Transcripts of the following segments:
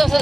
そうそう。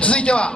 続いては